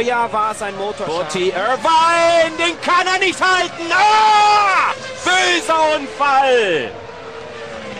Ja, war es ein Motorschaden. Butti Irvine, den kann er nicht halten. Ah! Böser Unfall.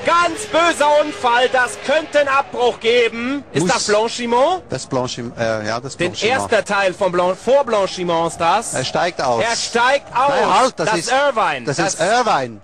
Ganz böser Unfall, das könnte einen Abbruch geben. Ist Muss- das Blanchiment? Das Blanchiment, äh, ja, das Den Blanchiment. ersten Teil vom Blanc vor Blanchiment ist das. Er steigt aus. Er steigt aus. Nein, halt, das, ist Irvine. Das, ist Irvine.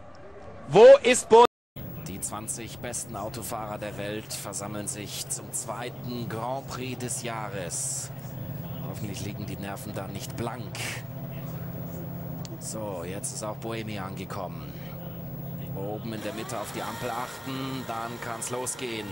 Wo ist Butti? Die 20 besten Autofahrer der Welt versammeln sich zum zweiten Grand Prix des Jahres. Hoffentlich liegen die Nerven da nicht blank. So, jetzt ist auch Bohemia angekommen. Oben in der Mitte auf die Ampel achten, dann kann es losgehen.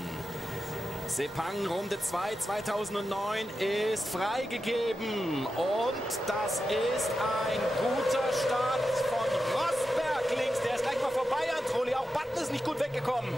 Sepang Runde 2 2009 ist freigegeben und das ist ein guter Start von Rosberg links. Der ist gleich mal vorbei an Trolli. Auch Button ist nicht gut weggekommen.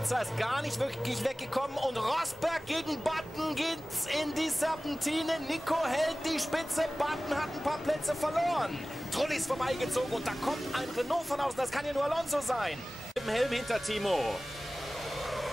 Kubica ist gar nicht wirklich weggekommen und Rosberg gegen Button geht's in die Serpentine. Nico hält die Spitze, Button hat ein paar Plätze verloren. Trulli ist vorbeigezogen und da kommt ein Renault von außen. Das kann ja nur Alonso sein. Dem Helm hinter Timo.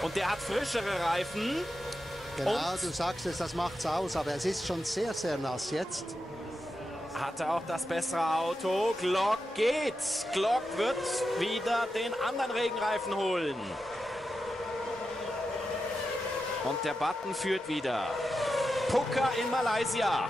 Und der hat frischere Reifen. Genau, Und- du sagst es, das macht's aus, aber es ist schon sehr, sehr nass jetzt. Hatte auch das bessere Auto. Glock geht. Glock wird wieder den anderen Regenreifen holen. Und der Button führt wieder. Puka in Malaysia.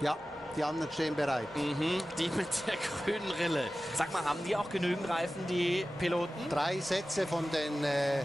Ja, die anderen stehen bereit. Mhm, die mit der grünen Rille. Sag mal, haben die auch genügend Reifen, die Piloten? Drei Sätze von den äh,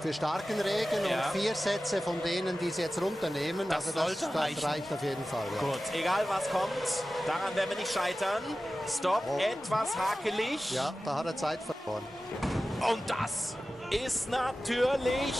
für starken Regen Ja. und vier Sätze von denen, die sie jetzt runternehmen. Das also das, das reicht auf jeden Fall. Ja. Gut, egal was kommt, daran werden wir nicht scheitern. Stop, Oh. etwas hakelig. ja, da hat er Zeit verloren. Und das ist natürlich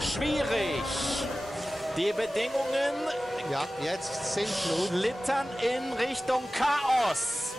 schwierig. Die Bedingungen Ja, jetzt sind schlittern in Richtung Chaos.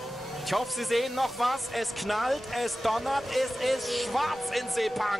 Ich hoffe, Sie sehen noch was. Es knallt, es donnert, es ist schwarz in Sepang.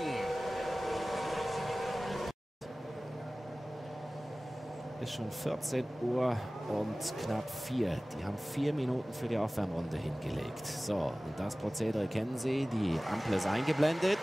Ist schon 14 Uhr und knapp 4. Die haben vier Minuten für die Aufwärmrunde hingelegt. So, und das Prozedere kennen Sie. Die Ampel ist eingeblendet.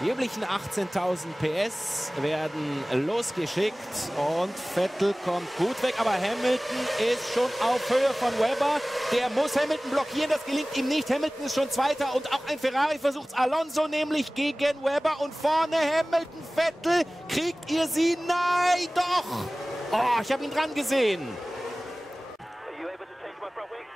Die üblichen 18.000 PS werden losgeschickt und Vettel kommt gut weg, aber Hamilton ist schon auf Höhe von Weber. Der muss Hamilton blockieren, das gelingt ihm nicht. Hamilton ist schon Zweiter und auch ein Ferrari versucht Alonso nämlich gegen Weber und vorne Hamilton, Vettel. Kriegt ihr sie? Nein, doch! Oh, ich habe ihn dran gesehen.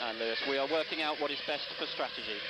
And Lewis, we are working out what is best for strategy.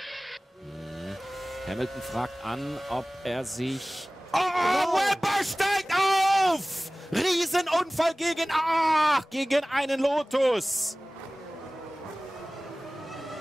Hamilton fragt an, ob er sich. Oh, Weber steigt auf! Riesenunfall gegen. Ach, gegen einen Lotus.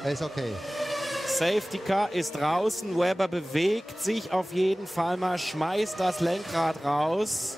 Ist okay. Safety Car ist draußen. Weber bewegt sich auf jeden Fall mal, schmeißt das Lenkrad raus.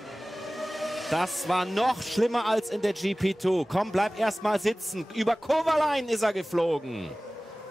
Das war noch schlimmer als in der GP2. Komm, bleib erst mal sitzen. Über Kovalainen ist er geflogen.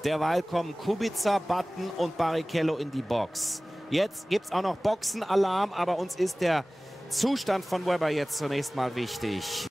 Derweil kommen Kubica, Button und Barrichello in die Box. Jetzt gibt es auch noch Boxenalarm, aber uns ist der Zustand von Weber jetzt zunächst mal wichtig.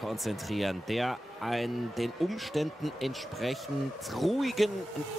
Konzentrieren, der ein, den Umständen entsprechend ruhigen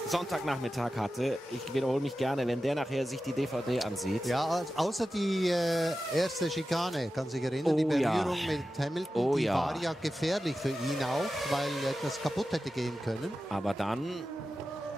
Sonntagnachmittag hatte. Ich wiederhole mich gerne, wenn der nachher sich die DVD ansieht. Ja, au- außer die äh, erste Schikane, kann sich erinnern, die Oh ja. Berührung mit Hamilton, Oh die ja. war ja gefährlich für ihn auch, weil etwas kaputt hätte gehen können. Aber dann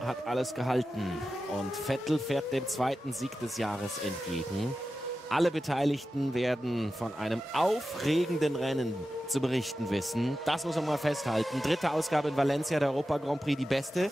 hat alles gehalten und Vettel fährt dem zweiten Sieg des Jahres entgegen. Alle Beteiligten werden von einem aufregenden Rennen zu berichten wissen. Das muss man mal festhalten. Dritte Ausgabe in Valencia, der Europa Grand Prix, die beste.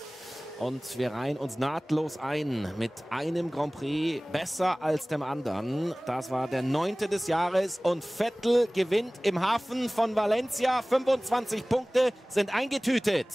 Und wir reihen uns nahtlos ein mit einem Grand Prix besser als dem anderen. Das war der neunte des Jahres und Vettel gewinnt im Hafen von Valencia. 25 Punkte sind eingetütet.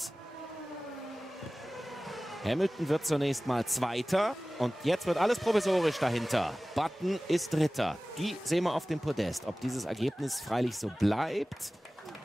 Hamilton wird zunächst mal Zweiter und jetzt wird alles provisorisch dahinter. Button ist Dritter. Die sehen wir auf dem Podest. Ob dieses Ergebnis freilich so bleibt,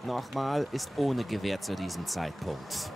nochmal, ist ohne Gewähr zu diesem Zeitpunkt.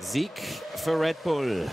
Sieg für Red Bull.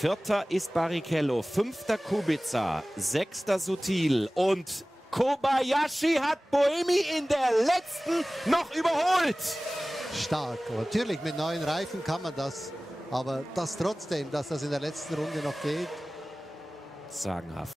Vierter ist Barrichello, fünfter Kubica, sechster Sutil und Kobayashi hat Boemi in der letzten noch überholt. Stark. Natürlich, mit neuen Reifen kann man das, aber das trotzdem, dass das in der letzten Runde noch geht. Sagenhaft.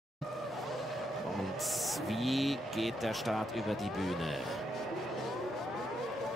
Und wie geht der Start über die Bühne?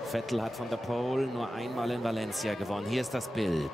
Vettel hat von der Pole nur einmal in Valencia gewonnen. Hier ist das Bild.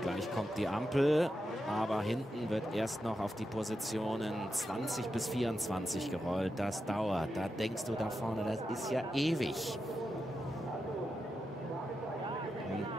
Gleich kommt die Ampel, aber hinten wird erst noch auf die Positionen 20 bis 24 gerollt. Das dauert. Da denkst du da vorne, das ist ja ewig.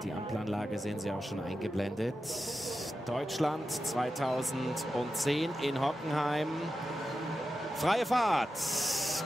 Die Ampelanlage sehen Sie auch schon eingeblendet. Deutschland 2010 in Hockenheim. Freie Fahrt.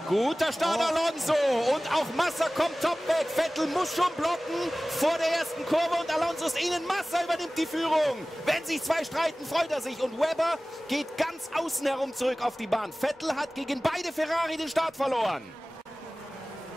Guter Start oh. Alonso und auch Massa kommt top weg. Vettel muss schon blocken vor der ersten Kurve und Alonso ist innen. Massa übernimmt die Führung. Wenn sich zwei streiten, freut er sich und Weber geht ganz außen herum zurück auf die Bahn. Vettel hat gegen beide Ferrari den Start verloren.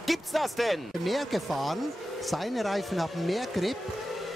Gibt's das denn? Mehr gefahren, seine Reifen haben mehr Grip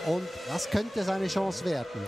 und das könnte seine Chance werden.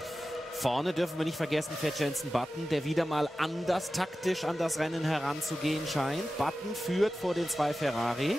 Vorne dürfen wir nicht vergessen, fährt Jensen Button, der wieder mal anders taktisch an das Rennen heranzugehen scheint. Button führt vor den zwei Ferrari.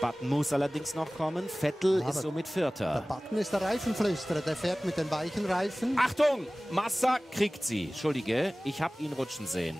Button muss allerdings noch kommen. Vettel Aber ist somit Vierter. Der Button ist der Reifenflüsterer, der fährt mit den weichen Reifen. Achtung, Massa kriegt sie. Entschuldige, ich habe ihn rutschen sehen.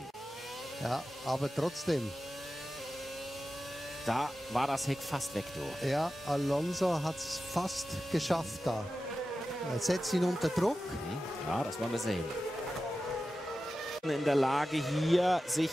Ja, aber trotzdem. Da war das Heck fast weg, du. Ja, Alonso hat es fast geschafft da. Er setzt ihn unter Druck. Mhm. Ja, das wollen wir sehen. In der Lage hier, sich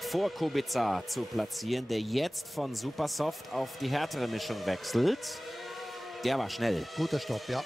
vor Kubica zu platzieren, der jetzt von Supersoft auf die härtere Mischung wechselt. Der war schnell. Guter Stopp, ja.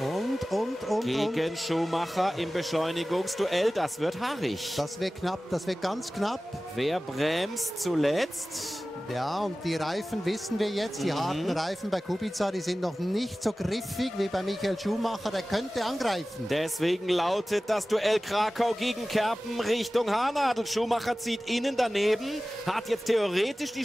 Und, und, und. Gegen und. Schumacher im Beschleunigungsduell. Das wird haarig. Das wird knapp, das wird ganz knapp. Wer bremst zuletzt? Ja, und die Reifen wissen wir jetzt, die mhm. harten Reifen bei Kubica, die sind noch nicht so griffig wie bei Michael Schumacher. Der könnte angreifen. Deswegen lautet das Duell Krakau gegen Kerpen Richtung Haarnadel. Schumacher zieht innen daneben, hat jetzt theoretisch die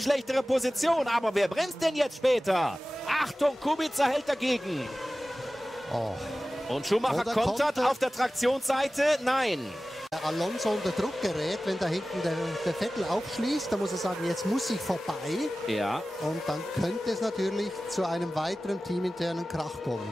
schlechtere Position. Aber wer bremst denn jetzt später? Achtung, Kubica hält dagegen. Oh. Und Schumacher Oder kontert auf der Traktionsseite. Nein. Alonso unter Druck gerät, wenn da hinten der, der Vettel aufschließt, da muss er sagen, jetzt muss ich vorbei. Ja. Und dann könnte es natürlich zu einem weiteren teaminternen Krach kommen.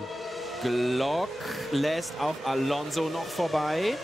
Glock lässt auch Alonso noch vorbei.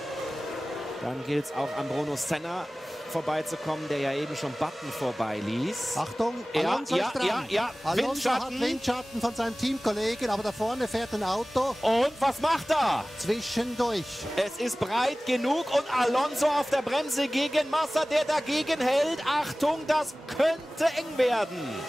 Dann gilt es auch an Bruno Senna vorbeizukommen, der ja eben schon Button vorbeiließ. Achtung, Alonso ja, ist dran. Ja, ja, Alonso Windschatten. hat Windschatten von seinem Teamkollegen, aber da vorne fährt ein Auto. Und was macht er? Zwischendurch. Es ist breit genug und Alonso auf der Bremse gegen Massa, der dagegen hält. Achtung, das könnte eng werden.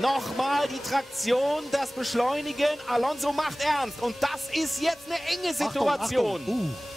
Nochmal die Traktion, das Beschleunigen. Alonso macht ernst. Und das ist jetzt eine enge Situation. Achtung, Achtung. Uh.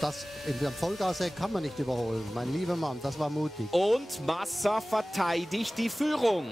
Das in dem Vollgas kann man nicht überholen. Mein lieber Mann, das war mutig. Und Massa verteidigt die Führung.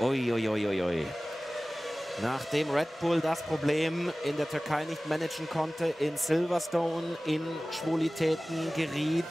Uiuiuiui. Ui, ui, ui. Nachdem Red Bull das Problem in der Türkei nicht managen konnte, in Silverstone in Schwulitäten geriet,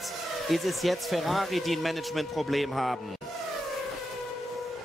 ist es jetzt Ferrari, die ein Managementproblem haben.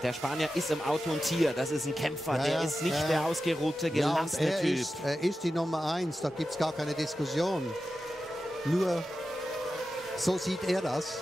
Der Spanier ist im Auto ein Tier, das ist ein Kämpfer, ja, der ist nicht ja. der ausgeruhte, gelassene Typ. Ist, er ist die Nummer eins, da gibt es gar keine Diskussion. Nur so sieht er das.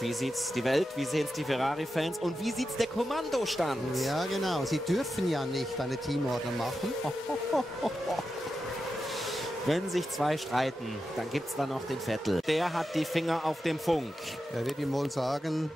Wie sieht es die Welt, wie sehen es die Ferrari-Fans und wie sieht es der Kommandostand? Ja, genau. Sie dürfen ja nicht eine Teamorder machen. Wenn sich zwei streiten, dann gibt es da noch den Vettel. Der hat die Finger auf dem Funk. Er wird ihm wohl sagen,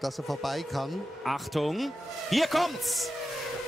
dass er vorbei kann. Achtung, hier kommt's!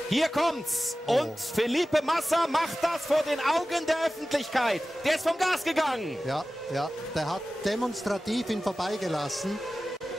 Hier kommt's. Und oh. Felipe Massa macht das vor den Augen der Öffentlichkeit. Der ist vom Gas gegangen. Ja, ja. Der hat demonstrativ ihn vorbeigelassen.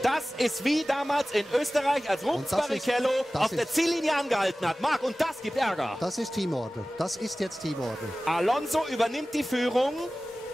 Das ist wie damals in Österreich, als Rubens Barrichello auf der Ziellinie angehalten hat. Marc, und das gibt Ärger. Das ist Teamorder. Das ist jetzt Teamorder. Alonso übernimmt die Führung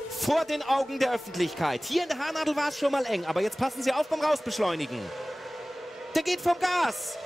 vor den Augen der Öffentlichkeit. Hier in der Haarnadel war es schon mal eng, aber jetzt passen Sie auf beim Rausbeschleunigen. Der geht vom Gas.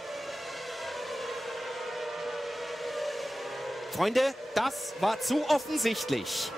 Freunde, das war zu offensichtlich.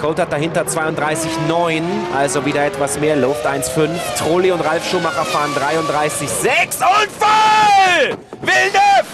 Colt hat dahinter 32,9, also wieder etwas mehr Luft, 1,5. Trolli und Ralf Schumacher fahren 33,6 und voll! Villeneuve!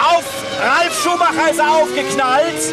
Auf Ralf Schumacher ist er aufgeknallt.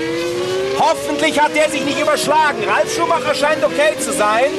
Hoffentlich hat der sich nicht überschlagen. Ralf Schumacher scheint okay zu sein.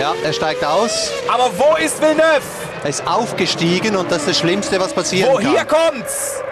Ja, er steigt aus. Aber wo ist Villeneuve? Er ist aufgestiegen und das ist das Schlimmste, was passieren wo, kann. Hier kommt's!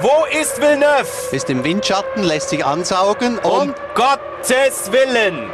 Wo ist Villeneuve? Ist im Windschatten, lässt sich ansaugen Um und Gottes Willen!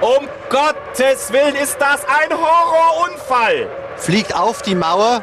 Um Gottes Willen ist das ein Horrorunfall! fliegt auf die Mauer,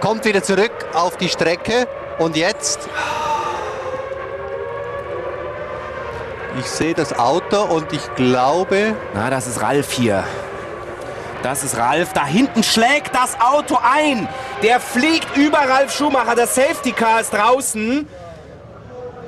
kommt wieder zurück auf die Strecke und jetzt. Ich sehe das Auto und ich glaube, Na, das ist Ralf hier. Das ist Ralf. Da hinten schlägt das Auto ein. Der fliegt über Ralf Schumacher. Das Safety Car ist draußen.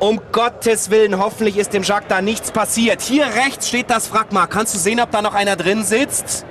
Um Gottes Willen, hoffentlich ist dem Jacques da nichts passiert. Hier rechts steht das Wrackmark. Kannst du sehen, ob da noch einer drin sitzt?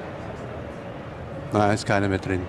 nein, ist keiner mehr drin.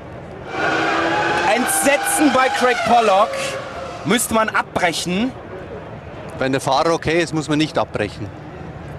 Entsetzen bei Craig Pollock. Müsste man abbrechen. Wenn der Fahrer okay ist, muss man nicht abbrechen.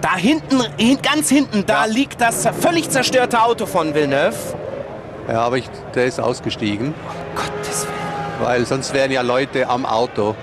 Da hinten, hin- ganz hinten, da Ja. liegt das völlig zerstörte Auto von Villeneuve. Ja, aber ich, der ist ausgestiegen, Gottes Willen. weil sonst wären ja Leute am Auto.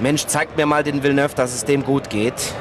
Mensch, zeigt mir mal den Villeneuve, dass es dem gut geht.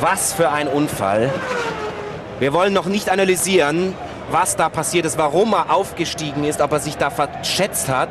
Was für ein Unfall. Wir wollen noch nicht analysieren, was da passiert ist, warum er aufgestiegen ist, ob er sich da verschätzt hat.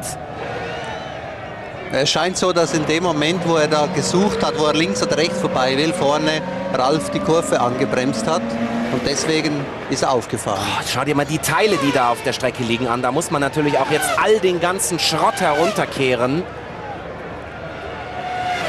Es scheint so, dass in dem Moment, wo er da gesucht hat, wo er links oder rechts vorbei will, vorne Ralf die Kurve angebremst hat und deswegen ist er aufgefahren. Oh, schau dir mal die Teile, die da auf der Strecke liegen, an. Da muss man natürlich auch jetzt all den ganzen Schrott herunterkehren.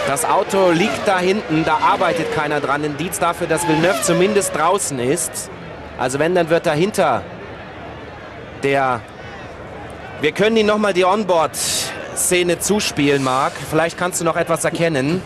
Das Auto liegt da hinten, da arbeitet keiner dran. Indiz dafür, dass Villeneuve zumindest draußen ist. Also wenn, dann wird dahinter der... Wir können Ihnen nochmal die Onboard-Szene zuspielen, Marc. Vielleicht kannst du noch etwas erkennen.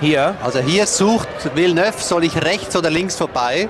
Hier. Also hier sucht Villeneuve, soll ich rechts oder links vorbei?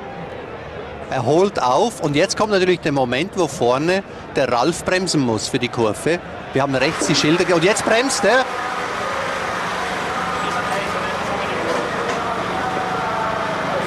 Er holt auf und jetzt kommt natürlich der Moment, wo vorne der Ralf bremsen muss für die Kurve. Wir haben rechts die Schilder und jetzt bremst er.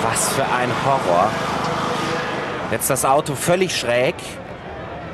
Was für ein Horror. Jetzt das Auto völlig schräg.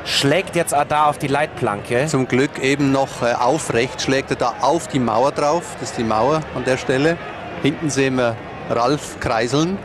Schlägt jetzt da auf die Leitplanke. Zum Glück eben noch äh, aufrecht, schlägt er da auf die Mauer drauf. Das ist die Mauer an der Stelle. Hinten sehen wir Ralf kreiseln.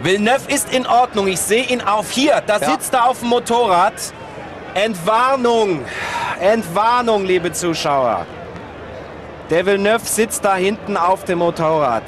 Villeneuve ist in Ordnung. Ich sehe ihn auf hier. Da Ja. sitzt er auf dem Motorrad. Entwarnung. Entwarnung, liebe Zuschauer. Der Villeneuve sitzt da hinten auf dem Motorrad.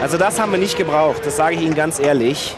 Also das haben wir nicht gebraucht, das sage ich Ihnen ganz ehrlich.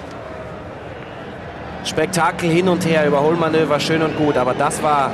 Spektakel hin und her, Überholmanöver, schön und gut, aber das war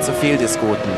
zu viel des Guten.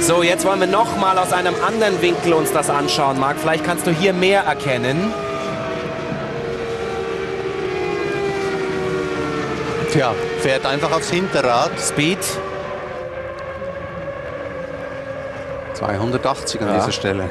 So, jetzt wollen wir noch mal aus einem anderen Winkel uns das anschauen, Marc. Vielleicht kannst du hier mehr erkennen. Tja, fährt einfach aufs Hinterrad. Speed. 280 an Ja. dieser Stelle.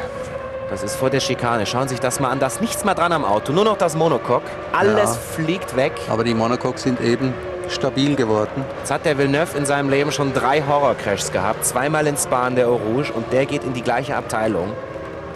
Das ist vor der Schikane. Schauen Sie sich das mal an. Da ist nichts mehr dran am Auto. Nur noch das Monocoque. Alles Ja. fliegt weg. Aber die Monocoques sind eben stabil geworden. Jetzt hat der Villeneuve in seinem Leben schon drei Horrorcrashs gehabt. Zweimal in Spa in der Eau Rouge und der geht in die gleiche Abteilung.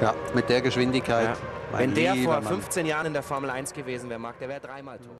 Ja, mit der Geschwindigkeit. Ja. Wenn der vor Mann. 15 Jahren in der Formel 1 gewesen wäre, Marc, der wäre dreimal tot.